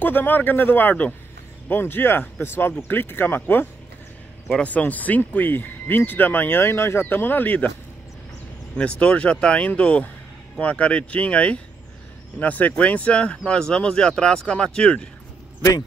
Good morning, Eduardo. Bom dia, pessoal do Clique Camacuã. Agora são 5 e 20 da manhã e nós já estamos na lida. O Nestor já está indo com a caretinha aí. E na sequência nós vamos de atrás com a Matilde. Bem,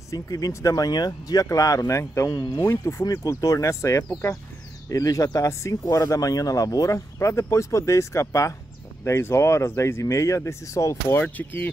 5 e 20 da manhã, dia claro, né? Então muito fumicultor nessa época. Ele já está às 5 horas da manhã na lavoura para depois poder escapar 10 horas, 10 e meia desse sol forte que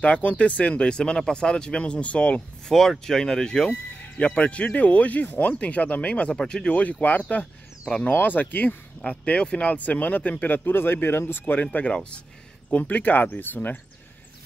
está acontecendo aí. Semana passada tivemos um sol forte aí na região e a partir de hoje, ontem já também, mas a partir de hoje, quarta, para nós aqui, até o final de semana, temperaturas aí beirando os 40 graus. Complicado isso, né?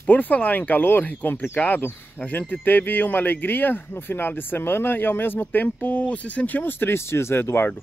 Por falar em calor e complicado, a gente teve uma alegria no final de semana e ao mesmo tempo se sentimos tristes, Eduardo.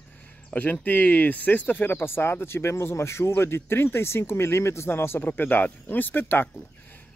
A gente, sexta-feira passada, tivemos uma chuva de 35 milímetros na nossa propriedade. Um espetáculo.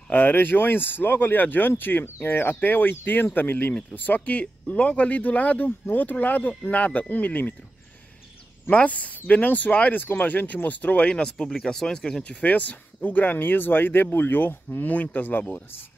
Uh, regiões logo ali adiante é, até 80 milímetros. Só que logo ali do lado, no outro lado, nada, 1 milímetro. Mas Venâncio Aires, como a gente mostrou aí nas publicações que a gente fez, o granizo aí debulhou muitas lavouras.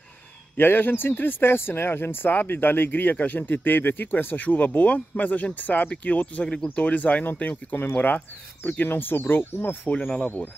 E aí a gente se entristece, né? A gente sabe da alegria que a gente teve aqui com essa chuva boa, mas a gente sabe que outros agricultores aí não têm o que comemorar porque não sobrou uma folha na lavoura.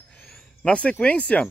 Na sequência,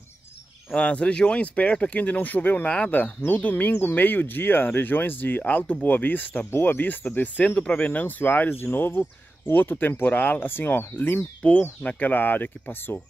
as regiões perto aqui onde não choveu nada, no domingo, meio-dia, regiões de Alto Boa Vista, Boa Vista, descendo para Venâncio Aires de novo, o outro temporal, assim ó, limpou naquela área que passou.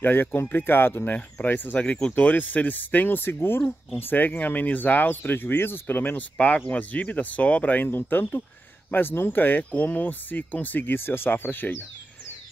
E aí é complicado, né? Para esses agricultores, se eles têm o um seguro, conseguem amenizar os prejuízos, pelo menos pagam as dívidas, sobra ainda um tanto, mas nunca é como se conseguisse a safra cheia.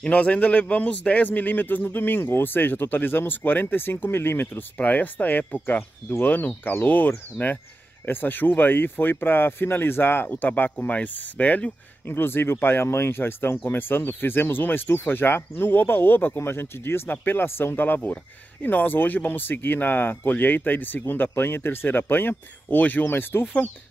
E nós ainda levamos 10 milímetros no domingo, ou seja, totalizamos 45 milímetros. Para esta época do ano, calor, né? Essa chuva aí foi para finalizar o tabaco mais velho. Inclusive o pai e a mãe já estão começando, fizemos uma estufa já no oba-oba, como a gente diz, na pelação da lavoura. E nós hoje vamos seguir na colheita de segunda panha e terceira panha. Hoje uma estufa,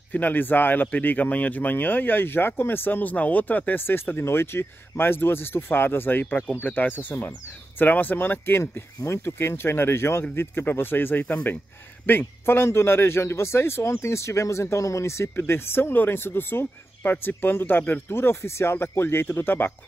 finalizar ela periga amanhã de manhã e aí já começamos na outra até sexta de noite, mais duas estufadas aí para completar essa semana. Será uma semana quente, muito quente aí na região, acredito que para vocês aí também. Bem, falando na região de vocês, ontem estivemos então no município de São Lourenço do Sul, participando da abertura oficial da colheita do tabaco.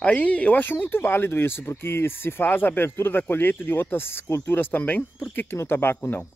Aí eu acho muito válido isso, porque se faz a abertura da colheita de outras culturas também, por que, que no tabaco não?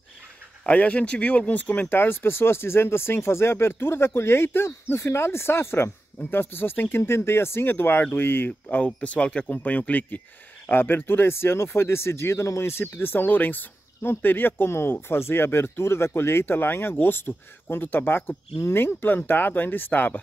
Aí a gente viu alguns comentários, pessoas dizendo assim, fazer a abertura da colheita no final de safra. Então as pessoas têm que entender assim, Eduardo e o pessoal que acompanha o clique. A abertura esse ano foi decidida no município de São Lourenço. Não teria como fazer a abertura da colheita lá em agosto, quando o tabaco nem plantado ainda estava.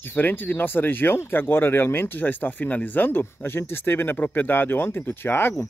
Diferente de nossa região, que agora realmente já está finalizando, a gente esteve na propriedade ontem do Tiago,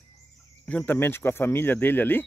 juntamente com a família dele ali,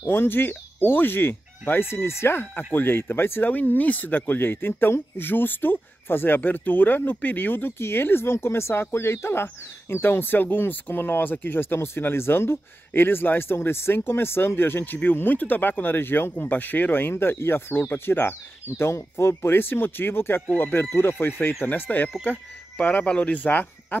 onde hoje vai se iniciar a colheita, vai se dar o início da colheita. Então, justo fazer a abertura no período que eles vão começar a colheita lá. Então, se alguns, como nós aqui já estamos finalizando, eles lá estão recém começando e a gente viu muito tabaco na região com bacheiro ainda e a flor para tirar. Então, foi por esse motivo que a abertura foi feita nesta época para valorizar a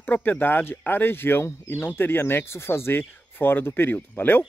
propriedade, a região e não teria nexo fazer fora do período. Valeu?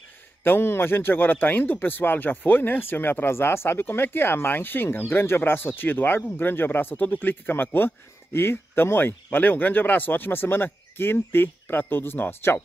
Então a gente agora está indo, o pessoal já foi, né? Se eu me atrasar, sabe como é que é, mãe xinga. Um grande abraço a ti, Eduardo, um grande abraço a todo o Clique Camacuã e tamo aí. Valeu, um grande abraço, ótima semana quente para todos nós. Tchau!